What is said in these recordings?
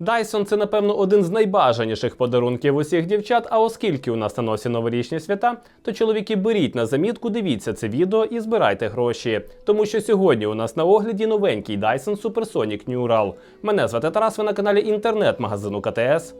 Dyson це, напевно, один з найбажаніших подарунків усіх дівчат. А оскільки у нас на носі новорічні свята, то чоловіки беріть на замітку, дивіться це відео і збирайте гроші. Тому що сьогодні у нас на огляді новенький Dyson Supersonic Neural. Мене звати Тарас, ви на каналі інтернет-магазину КТС.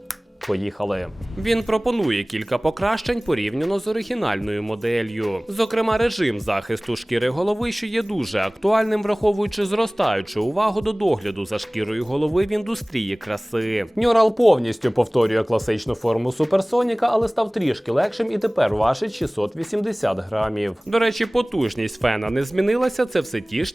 Поїхали. Він пропонує кілька покращень порівняно з оригінальною моделлю. Зокрема, режим захисту шкіри голови, що є дуже актуальним, враховуючи зростаючу увагу до догляду за шкірою голови в індустрії краси. Neural повністю повторює класичну форму суперсоніка, але став трішки легшим і тепер важить 680 грамів. До речі, потужність фена не змінилася, це все ті ж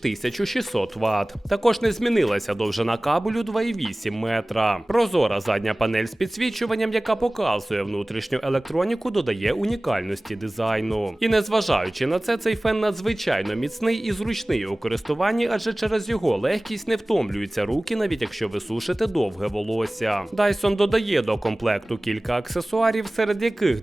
1600 Вт. Також не змінилася довжина кабелю 2,8 метра. Прозора задня панель з підсвічуванням, яка показує внутрішню електроніку, додає унікальності дизайну. І незважаючи на це, цей фен надзвичайно міцний і зручний у користуванні, адже через його легкість не втомлюються руки, навіть якщо ви сушите довге волосся. Dyson додає до комплекту кілька аксесуарів, серед яких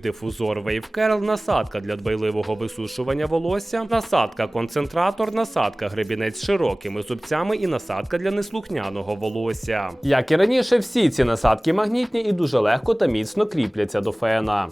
дифузор Wave Curl, насадка для дбайливого висушування волосся, насадка концентратор, насадка гребінець з широкими зубцями і насадка для неслухняного волосся. Як і раніше, всі ці насадки магнітні і дуже легко та міцно кріпляться до фена.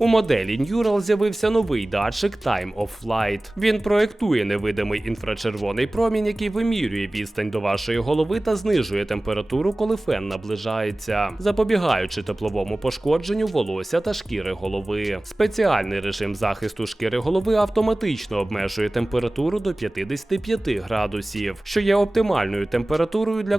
У моделі Neural з'явився новий датчик Time of Flight. Він проєктує невидимий інфрачервоний промінь, який вимірює відстань до вашої голови та знижує температуру, коли фен наближається, запобігаючи тепловому пошкодженню волосся та шкіри голови. Спеціальний режим захисту шкіри голови автоматично обмежує температуру до 55 градусів, що є оптимальною температурою для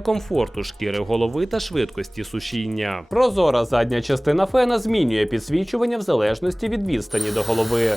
комфорту шкіри голови та швидкості сушіння. Прозора задня частина фена змінює підсвічування в залежності від відстані до голови.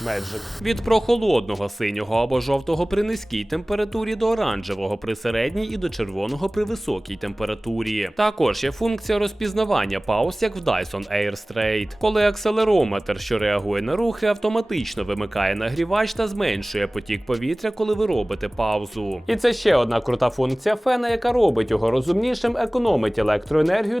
Меджик. Від прохолодного синього або жовтого при низькій температурі до оранжевого при середній і до червоного при високій температурі. Також є функція розпізнавання пауз, як в Dyson Air Straight, коли акселерометр, що реагує на рухи, автоматично вимикає нагрівач та зменшує потік повітря, коли ви робите паузу. І це ще одна крута функція фена, яка робить його розумнішим, економить електроенергію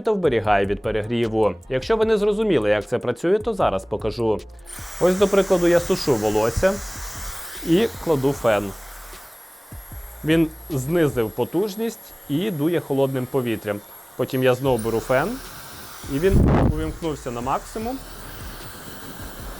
та вберігає від перегріву. Якщо ви не зрозуміли, як це працює, то зараз покажу. Ось, до прикладу, я сушу волосся і кладу фен. Він знизив потужність і дує холодним повітрям. Потім я знову беру фен, і він увімкнувся на максимум.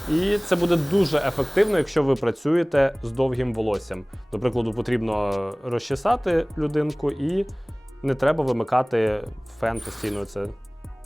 І це буде дуже ефективно, якщо ви працюєте з довгим волоссям. До прикладу, потрібно розчесати людинку і не треба вимикати фен постійно, це,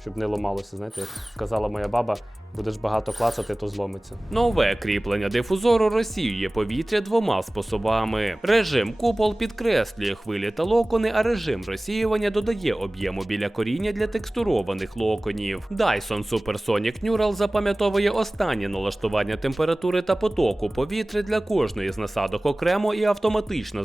щоб не ламалося. Знаєте, як казала моя баба, будеш багато клацати, то зломиться. Нове кріплення дифузору розсіює повітря двома способами. Режим купол підкреслює хвилі та локони, а режим розсіювання додає об'єму біля коріння для текстурованих локонів. Dyson Supersonic Neural запам'ятовує останнє налаштування температури та потоку повітря для кожної з насадок окремо і автоматично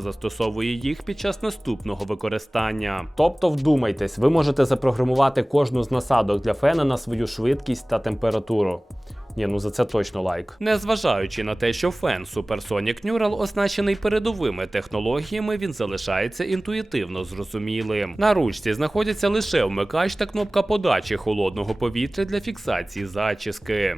застосовує їх під час наступного використання. Тобто, вдумайтесь, ви можете запрограмувати кожну з насадок для фена на свою швидкість та температуру. euro. Ні, ну за це точно лайк. Незважаючи на те, що фен Supersonic Neural оснащений передовими технологіями, він залишається інтуїтивно зрозумілим. На ручці знаходяться лише вмикач та кнопка подачі холодного повітря для фіксації зачіски.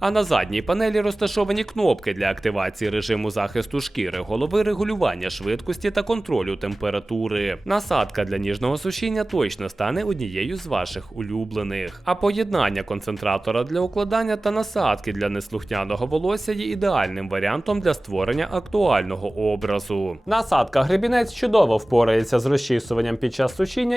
А на задній панелі розташовані кнопки для активації режиму захисту шкіри голови, регулювання швидкості та контролю температури. Насадка для ніжного сушіння точно стане однією з ваших улюблених. А поєднання концентратора для укладання та насадки для неслухняного волосся є ідеальним варіантом для створення актуального образу. Насадка гребінець чудово впорається з розчісуванням під час сушіння,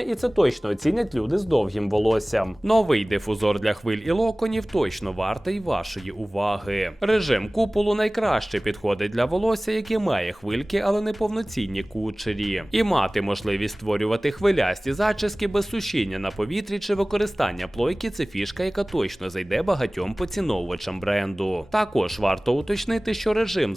і це точно оцінять люди з довгим волоссям. Новий дифузор для хвиль і локонів точно вартий вашої уваги. Режим куполу найкраще підходить для волосся, яке має хвильки, але не повноцінні кучері. І мати можливість створювати хвилясті зачіски без сушіння на повітрі чи використання плойки це фішка, яка точно зайде багатьом поціновувачам бренду. Також варто уточнити, що режим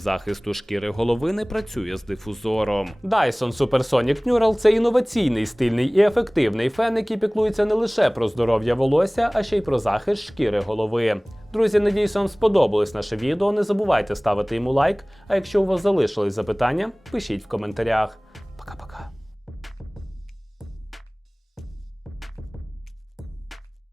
захисту шкіри голови не працює з дифузором. Dyson Supersonic Neural – це інноваційний, стильний і ефективний фен, який піклується не лише про здоров'я волосся, а ще й про захист шкіри голови. Друзі, надіюсь, вам сподобалось наше відео. Не забувайте ставити йому лайк. А якщо у вас залишились запитання, пишіть в коментарях. Пока-пока.